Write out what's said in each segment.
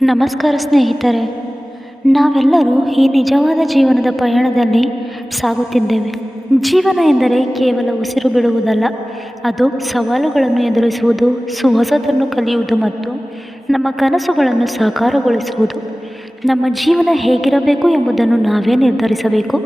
ನಮಸ್ಕಾರ ಸ್ನೇಹಿತರೆ, ನಾವೆಲ್ಲರೂ ಈ ನಿಜವಾದ ಜೀವನದ ಪಯಣದಲ್ಲಿ ಸಾಗುತ್ತಿದ್ದೇವೆ. ಜೀವನ ಎಂದರೆ ಕೇವಲ ಉಸಿರು ಬಿಡುವುದಲ್ಲ, ಅದು ಸವಾಲುಗಳನ್ನು ಎದುರಿಸುವುದು ಹೊಸತನ್ನು ಕಲಿಯುವುದು ಮತ್ತು ನಮ್ಮ ಕನಸುಗಳನ್ನು ಸಾಕಾರಗೊಳಿಸುವುದು. ನಮ್ಮ ಜೀವನ ಹೇಗಿರಬೇಕು ಎಂಬುದನ್ನು ನಾವೇ ನಿರ್ಧರಿಸಬೇಕು.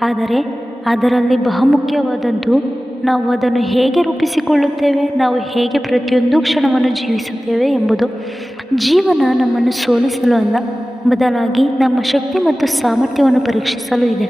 ಆದರೆ ಅದರಲ್ಲಿ ಬಹುಮುಖ್ಯವಾದದ್ದು ನಾವು ಅದನ್ನು ಹೇಗೆ ರೂಪಿಸಿಕೊಳ್ಳುತ್ತೇವೆ, ನಾವು ಹೇಗೆ ಪ್ರತಿಯೊಂದು ಕ್ಷಣವನ್ನು ಜೀವಿಸುತ್ತೇವೆ ಎಂಬುದು ಜೀವನ ನಮ್ಮನ್ನು ಸೋಲಿಸಲು ಅಲ್ಲ, ಬದಲಾಗಿ ನಮ್ಮ ಶಕ್ತಿ ಮತ್ತು ಸಾಮರ್ಥ್ಯವನ್ನು ಪರೀಕ್ಷಿಸಲು ಇದೆ.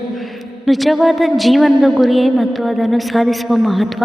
ನಿಜವಾದ ಜೀವನದ ಗುರಿಯೇ ಮತ್ತು ಅದನ್ನು ಸಾಧಿಸುವ ಮಹತ್ವ.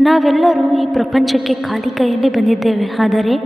ನಾವೆಲ್ಲರೂ ಈ ಪ್ರಪಂಚಕ್ಕೆ ಖಾಲಿ ಕೈಯಲ್ಲಿ ಬಂದಿದ್ದೇವೆ, ಆದರೆ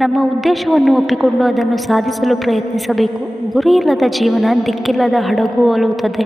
ನಮ್ಮ ಉದ್ದೇಶವನ್ನು ಒಪ್ಪಿಕೊಂಡು ಅದನ್ನು ಸಾಧಿಸಲು ಪ್ರಯತ್ನಿಸಬೇಕು. ಗುರಿಯಿಲ್ಲದ ಜೀವನ ದಿಕ್ಕಿಲ್ಲದ ಹಡಗು ಹೋಲುತ್ತದೆ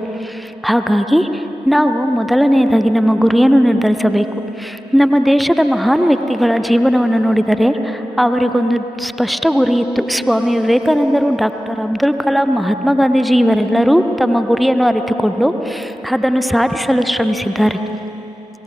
ಹಾಗಾಗಿ ನಾವು ಮೊದಲನೆಯದಾಗಿ ನಮ್ಮ ಗುರಿಯನ್ನು ನಿರ್ಧರಿಸಬೇಕು. ನಮ್ಮ ದೇಶದ ಮಹಾನ್ ವ್ಯಕ್ತಿಗಳ ಜೀವನವನ್ನು ನೋಡಿದರೆ ಅವರಿಗೊಂದು ಸ್ಪಷ್ಟ ಗುರಿ ಇತ್ತು. ಸ್ವಾಮಿ ವಿವೇಕಾನಂದರು ಡಾಕ್ಟರ್ ಅಬ್ದುಲ್ ಕಲಾಂ, ಮಹಾತ್ಮ ಗಾಂಧೀಜಿ ಇವರೆಲ್ಲರೂ ತಮ್ಮ ಗುರಿಯನ್ನು ಅರಿತುಕೊಂಡು ಅದನ್ನು ಸಾಧಿಸಲು ಶ್ರಮಿಸಿದ್ದಾರೆ.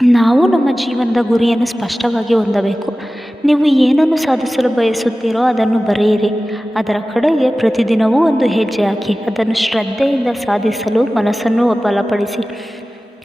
ನಾವು ನಮ್ಮ ಜೀವನದ ಗುರಿಯನ್ನು ಸ್ಪಷ್ಟವಾಗಿ ಹೊಂದಬೇಕು. ನೀವು ಏನನ್ನು ಸಾಧಿಸಲು ಬಯಸುತ್ತೀರೋ ಅದನ್ನು ಬರೆಯಿರಿ. ಅದರ ಕಡೆಗೆ ಪ್ರತಿದಿನವೂ ಒಂದು ಹೆಜ್ಜೆ ಹಾಕಿ, ಅದನ್ನು ಶ್ರದ್ಧೆಯಿಂದ ಸಾಧಿಸಲು ಮನಸ್ಸನ್ನು ಬಲಪಡಿಸಿ.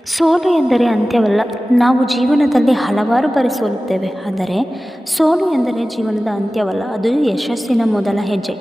ಸೋಲು ಎಂದರೆ ಅಂತ್ಯವಲ್ಲ, ನಾವು ಜೀವನದಲ್ಲಿ ಹಲವಾರು ಬಾರಿ ಸೋಲುತ್ತೇವೆ. ಆದರೆ, ಸೋಲು ಎಂದರೆ ಜೀವನದ ಅಂತ್ಯವಲ್ಲ, ಅದು ಯಶಸ್ಸಿನ ಮೊದಲ ಹೆಜ್ಜೆ.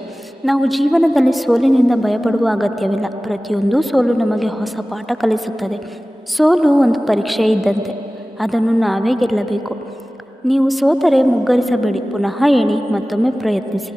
ನಾವು ಜೀವನದಲ್ಲಿ ಸೋಲಿನಿಂದ ಭಯಪಡುವ ಅಗತ್ಯವಿಲ್ಲ. ಪ್ರತಿಯೊಂದು ಸೋಲು ನಮಗೆ ಹೊಸ ಪಾಠ ಕಲಿಸುತ್ತದೆ. ಸೋಲು ಒಂದು ಪರೀಕ್ಷೆ ಇದ್ದಂತೆ, ಅದನ್ನು ನಾವೇ ಗೆಲ್ಲಬೇಕು. ನೀವು ಸೋತರೆ ಮುಗ್ಗರಿಸಬೇಡಿ. ಪುನಃ ಹೇಳಿ ಮತ್ತೊಮ್ಮೆ ಪ್ರಯತ್ನಿಸಿ.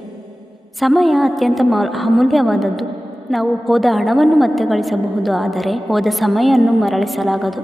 ಸಮಯ ಅತ್ಯಂತ ಅಮೂಲ್ಯವಾದದ್ದು. ನಾವು ಹೋದ ಹಣವನ್ನು ಮತ್ತೆ ಗಳಿಸಬಹುದು, ಆದರೆ ಹೋದ ಸಮಯವನ್ನು ಮರಳಿಸಲಾಗದು.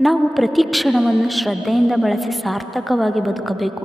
ನಾವು ಪ್ರತಿ ಕ್ಷಣವನ್ನು ಶ್ರದ್ಧೆಯಿಂದ ಬಳಸಿ ಸಾರ್ಥಕವಾಗಿ ಬದುಕಬೇಕು.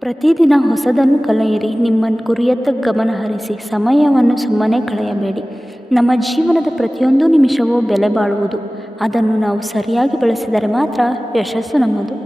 ಪ್ರತಿದಿನ ಹೊಸದನ್ನು ಕಲಿಯಿರಿ, ನಿಮ್ಮ ಗುರಿಯತ್ತ ಗಮನ ಹರಿಸಿ, ಸಮಯವನ್ನು ಸುಮ್ಮನೆ ಕಳೆಯಬೇಡಿ. ನಮ್ಮ ಜೀವನದ ಪ್ರತಿಯೊಂದು ನಿಮಿಷವೂ ಬೆಲೆ ಬಾಳುವುದು ಅದನ್ನು ನಾವು ಸರಿಯಾಗಿ ಬಳಸಿದರೆ ಮಾತ್ರ ಯಶಸ್ಸು ನಮ್ಮದು.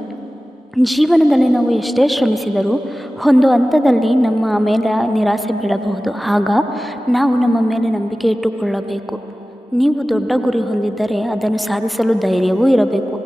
ಜೀವನದಲ್ಲಿ ನಾವು ಎಷ್ಟೇ ಶ್ರಮಿಸಿದರೂ ಒಂದು ಹಂತದಲ್ಲಿ ನಮ್ಮ ಮೇಲೆ ನಿರಾಸೆ ಬೀಳಬಹುದು. ಆಗ ನಾವು ನಮ್ಮ ಮೇಲೆ ನಂಬಿಕೆ ಇಟ್ಟುಕೊಳ್ಳಬೇಕು. ನೀವು ದೊಡ್ಡ ಗುರಿ ಹೊಂದಿದ್ದರೆ ಅದನ್ನು ಸಾಧಿಸಲು ಧೈರ್ಯವೂ ಇರಬೇಕು.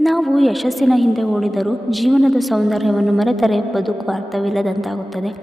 ನಾವು ಯಶಸ್ಸಿನ ಹಿಂದೆ ಓಡಿದರೂ ಜೀವನದ ಸೌಂದರ್ಯವನ್ನು ಮರೆತರೆ ಬದುಕು ಅರ್ಥವಿಲ್ಲದಂತಾಗುತ್ತದೆ.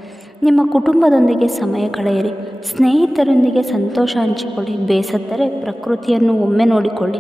ನಿಮ್ಮ ಕುಟುಂಬದೊಂದಿಗೆ ಸಮಯ ಕಳೆಯಿರಿ. ಸ್ನೇಹಿತರೊಂದಿಗೆ ಸಂತೋಷ ಹಂಚಿಕೊಳ್ಳಿ. ಬೇಸತ್ತರೆ ಪ್ರಕೃತಿಯನ್ನು ಒಮ್ಮೆ ನೋಡಿಕೊಳ್ಳಿ.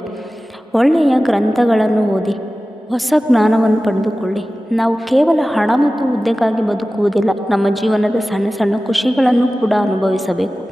ಒಳ್ಳೆಯ ಗ್ರಂಥಗಳನ್ನು ಓದಿ. ಹೊಸ ಜ್ಞಾನವನ್ನು ಪಡೆದುಕೊಳ್ಳಿ. ನಾವು ಕೇವಲ ಹಣ ಮತ್ತು ಹುದ್ದೆಗಾಗಿ ಬದುಕುವುದಿಲ್ಲ. ನಮ್ಮ ಜೀವನದ ಸಣ್ಣ ಸಣ್ಣ ಖುಷಿಗಳನ್ನು ಕೂಡ ಅನುಭವಿಸಬೇಕು.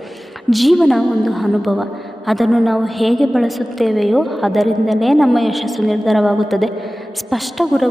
ಜೀವನ ಒಂದು ಅನುಭವ. ಅದನ್ನು ನಾವು ಹೇಗೆ ಬಳಸುತ್ತೇವೆಯೋ ಅದರಿಂದಲೇ ನಮ್ಮ ಯಶಸ್ಸು ನಿರ್ಧಾರವಾಗುತ್ತದೆ. ಸ್ಪಷ್ಟ ಗುರ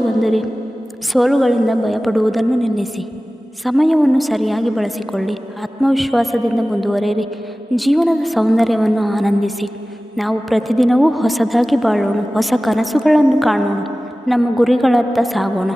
ಸೋಲುಗಳಿಂದ ಭಯಪಡುವುದನ್ನು ನಿಲ್ಲಿಸಿ. ಸಮಯವನ್ನು ಸರಿಯಾಗಿ ಬಳಸಿಕೊಳ್ಳಿ. ಆತ್ಮವಿಶ್ವಾಸದಿಂದ ಮುಂದುವರೆಯಿರಿ. ಜೀವನದ ಸೌಂದರ್ಯವನ್ನು ಆನಂದಿಸಿ. ನಾವು ಪ್ರತಿದಿನವೂ ಹೊಸದಾಗಿ ಬಾಳೋಣ. ಹೊಸ ಕನಸುಗಳನ್ನು ಕಾಣೋಣ. ನಮ್ಮ ಗುರಿಗಳತ್ತ ಸಾಗೋಣ.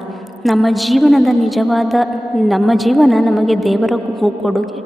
ನಮ್ಮ ಜೀವನದ ನಿಜವಾದ, ನಮ್ಮ ಜೀವನ ನಮಗೆ ದೇವರ ಕೊಡುಗೆ.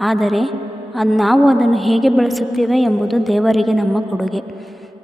ಆದರೆ ನಾವು ಅದನ್ನು ಹೇಗೆ ಬಳಸುತ್ತೇವೆ ಎಂಬುದು ದೇವರಿಗೆ ನಮ್ಮ ಕೊಡುಗೆ.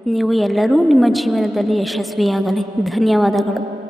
ನೀವು ಎಲ್ಲರೂ ನಿಮ್ಮ ಜೀವನದಲ್ಲಿ ಯಶಸ್ವಿಯಾಗಲಿ. ಧನ್ಯವಾದಗಳು.